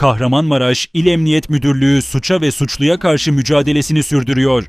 Kahramanmaraş İl Emniyet Müdürlüğü suça ve suçluya karşı mücadelesini sürdürüyor.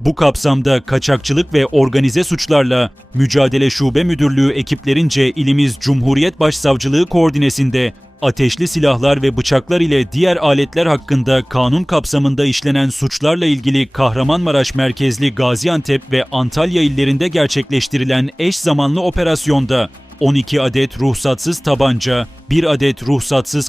Bu kapsamda kaçakçılık ve organize suçlarla Mücadele Şube Müdürlüğü ekiplerince ilimiz Cumhuriyet Başsavcılığı koordinesinde ateşli silahlar ve bıçaklar ile diğer aletler hakkında kanun kapsamında işlenen suçlarla ilgili Kahramanmaraş merkezli Gaziantep ve Antalya illerinde gerçekleştirilen eş zamanlı operasyonda 12 adet ruhsatsız tabanca, 1 adet ruhsatsız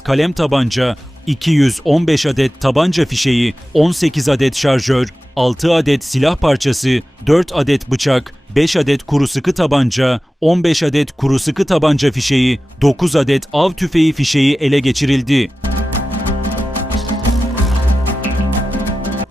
kalem tabanca, 215 adet tabanca fişeği, 18 adet şarjör, 6 adet silah parçası, 4 adet bıçak, 5 adet kuru sıkı tabanca, 15 adet kuru sıkı tabanca fişeği, 9 adet av tüfeği fişeği ele geçirildi.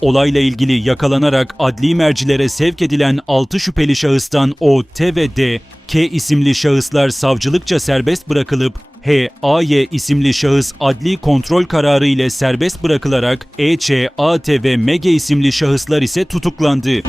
Olayla ilgili yakalanarak adli mercilere sevk edilen 6 şüpheli şahıstan O, T ve D, K isimli şahıslar savcılıkça serbest bırakılıp H, A, Y isimli şahıs adli kontrol kararı ile serbest bırakılarak E, Ç, A, T ve M, G isimli şahıslar ise tutuklandı.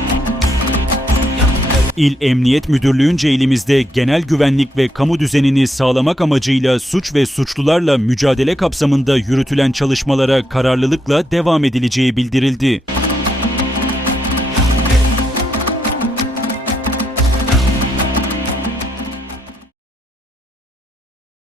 İl Emniyet Müdürlüğü'nce ilimizde genel güvenlik ve kamu düzenini sağlamak amacıyla suç ve suçlularla mücadele kapsamında yürütülen çalışmalara kararlılıkla devam edileceği bildirildi.